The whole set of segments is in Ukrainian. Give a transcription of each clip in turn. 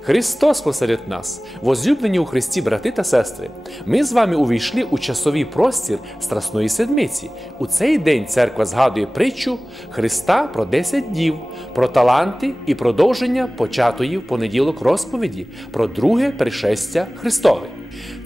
Христос посеред нас, возлюблені у Христі брати та сестри. Ми з вами увійшли у часовий простір Страсної Седмиці. У цей день церква згадує притчу Христа про 10 днів, про таланти і продовження початої в понеділок розповіді про друге пришестя Христове.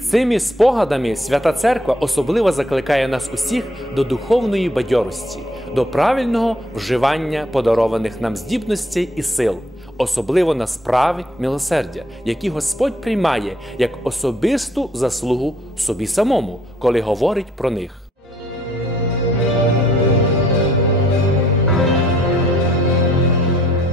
Цими спогадами Свята Церква особливо закликає нас усіх до духовної бадьорості, до правильного вживання подарованих нам здібностей і сил, особливо на справи милосердя, які Господь приймає як особисту заслугу собі самому, коли говорить про них.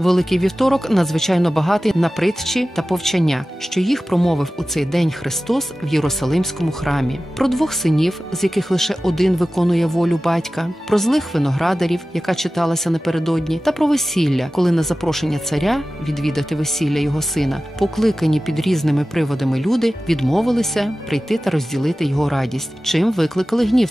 Великий вівторок надзвичайно багатий на притчі та повчання, що їх промовив у цей день Христос в Єрусалимському храмі, про двох синів, з яких лише один виконує волю батька, про злих виноградарів, яка читалася напередодні, та про весілля, коли на запрошення царя відвідати весілля його сина, покликані під різними приводами люди відмовилися прийти та розділити його радість, чим викликали гнів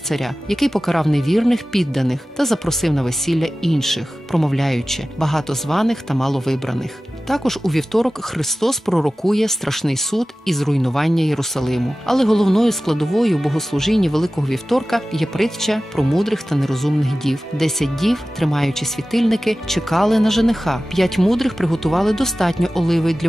царя, який покарав невірних підданих та запросив на весілля інших, промовляючи багато званих та маловибраних. Також у вівторок Христос пророкує страшний суд і зруйнування Єрусалиму. Але головною складовою богослужіння Великого вівторка є притча про мудрих та нерозумних дів. Десять дів, тримаючи світильники, чекали на жениха. П'ять мудрих приготували достатньо оливи для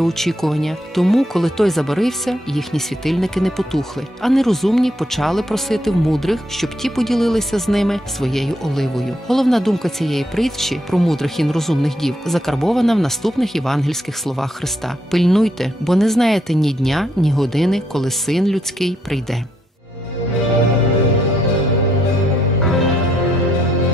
очікування. Тому, коли той забарився, їхні світильники не потухли. А нерозумні почали просити в мудрих, щоб ті поділилися з ними своєю оливою. Головна думка цієї притчі про мудрих і нерозумних дів закарбована в наступних євангельських словах Христа: Пильнуйте, бо не знаєте ні дня, ні години, коли син людський прийде.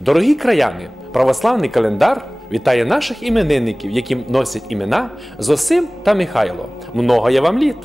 Дорогі краяни, православний календар вітає наших іменинників, які носять імена Зосим та Михайло. Много я вам літ.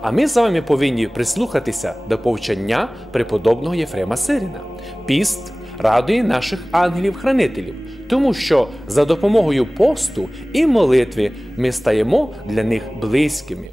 А ми з вами повинні прислухатися до повчання преподобного Єфрема Сирина. Піст радує наших ангелів-хранителів, тому що за допомогою посту і молитви ми стаємо для них близькими.